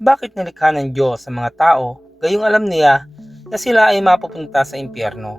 Bakit nilikha ng Diyos sa mga tao gayong alam niya na sila ay mapupunta sa impyerno?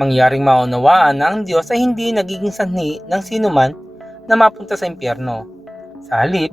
Mangyaring maunawaan na ang Diyos ay hindi nagiging sanhi ng sinuman na mapunta sa impyerno. Sa halip,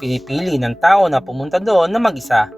pinipili ng tao na pumunta doon na mag-isa.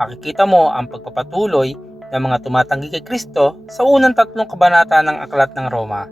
Makikita mo ang pagpapatuloy ng mga tumatanggi kay Kristo sa unang tatlong kabanata ng Aklat ng Roma.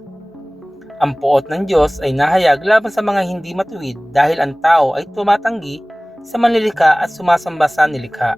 Ang puot ng Diyos ay nahayag laban sa mga hindi matuwid dahil ang tao ay tumatanggi sa manlilikha at sumasamba sa nilikha.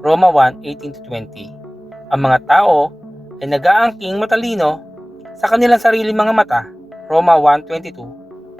Roma 1:18-20. Ang mga tao ay nag-aangking matalino sa kanilang sarili mga mata. Roma 1:22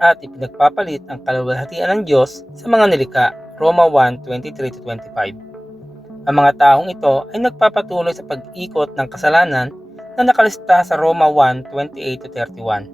at ipinagpapalit ang kalawalhatian ng Diyos sa mga nilikha. Roma 1:23-25. Ang mga taong ito ay nagpapatuloy sa pag-ikot ng kasalanan na nakalista sa Roma 1:28-31.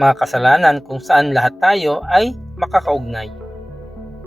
Mga kasalanan kung saan lahat tayo ay makakaugnay.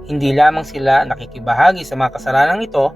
Hindi lamang sila nakikibahagi sa mga kasalanan ito,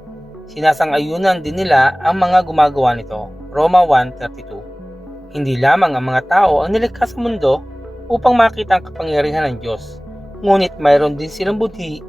sinasang-ayunan din nila ang mga gumagawa nito. Roma 1.32 Hindi lamang ang mga tao ang nilikha sa mundo upang makita ang kapangyarihan ng Diyos, ngunit mayroon din silang budhi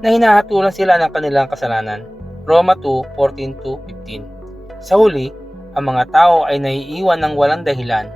na hinahatulan sila ng kanilang kasalanan. Roma 2.14-15 Sa huli, ang mga tao ay naiiwan ng walang dahilan.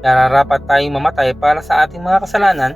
Nararapat tayong mamatay para sa ating mga kasalanan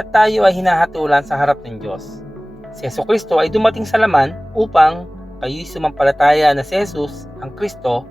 at tayo ay hinahatulan sa harap ng Diyos. Si Yeso Kristo ay dumating sa laman upang kayo'y sumampalataya na si Jesus, ang Kristo,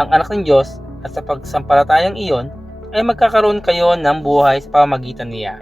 ang anak ng Diyos at sa pagsampalatayang iyon ay magkakaroon kayo ng buhay sa pamamagitan niya.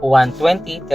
1.20.31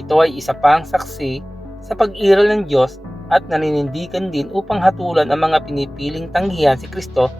Ito ay isa pang saksi sa pag-iral ng Diyos at naninindigan din upang hatulan ang mga pinipiling tanggihan si Kristo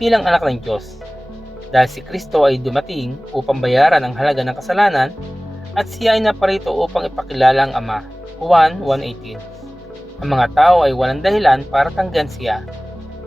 bilang anak ng Diyos. Dahil si Kristo ay dumating upang bayaran ang halaga ng kasalanan at siya ay naparito upang ipakilala ang Ama. 1.1.18 Ang mga tao ay walang dahilan para tanggan siya.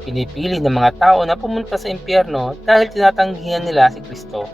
Pinipili ng mga tao na pumunta sa impyerno dahil tinatanggihan nila si Kristo.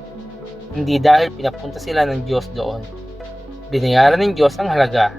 Hindi dahil pinapunta sila ng Diyos doon. Binayaran ng Diyos ang halaga.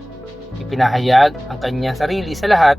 Ipinahayag ang kanyang sarili sa lahat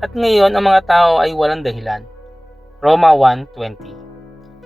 at ngayon ang mga tao ay walang dahilan. Roma 1.20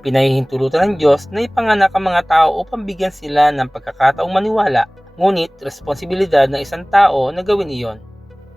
Pinahihintulutan ng Diyos na ipanganak ang mga tao upang bigyan sila ng pagkakataong maniwala, ngunit responsibilidad ng isang tao na gawin iyon.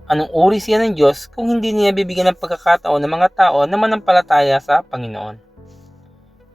Anong uri siya ng Diyos kung hindi niya bibigyan ng pagkakataon ng mga tao na manampalataya sa Panginoon?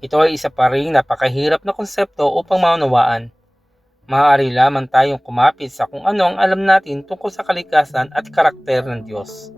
Ito ay isa pa rin napakahirap na konsepto upang maunawaan. Maaari lamang tayong kumapit sa kung ano ang alam natin tungkol sa kalikasan at karakter ng Diyos.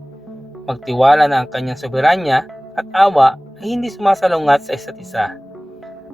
Magtiwala na ang kanyang soberanya at awa ay hindi sumasalungat sa isa't isa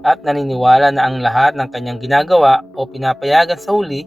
at naniniwala na ang lahat ng kanyang ginagawa o pinapayagan sa huli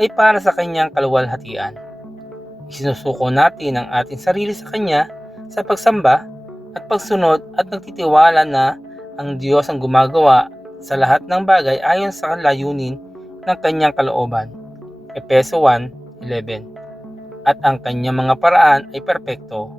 ay para sa kanyang kaluwalhatian. Isinusuko natin ang ating sarili sa kanya sa pagsamba at pagsunod at nagtitiwala na ang Diyos ang gumagawa sa lahat ng bagay ayon sa layunin ng kanyang kalooban. Epeso 1.11 At ang kanyang mga paraan ay perpekto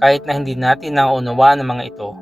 kahit na hindi natin nauunawaan ang mga ito.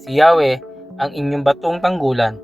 Si Yahweh ang inyong batong tanggulan.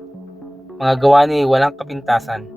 Mga gawa niya ay walang kapintasan.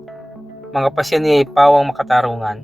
Mga pasya niya ay pawang makatarungan.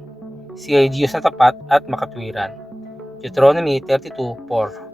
Siya ay Diyos na tapat at makatwiran. Deuteronomy 32.4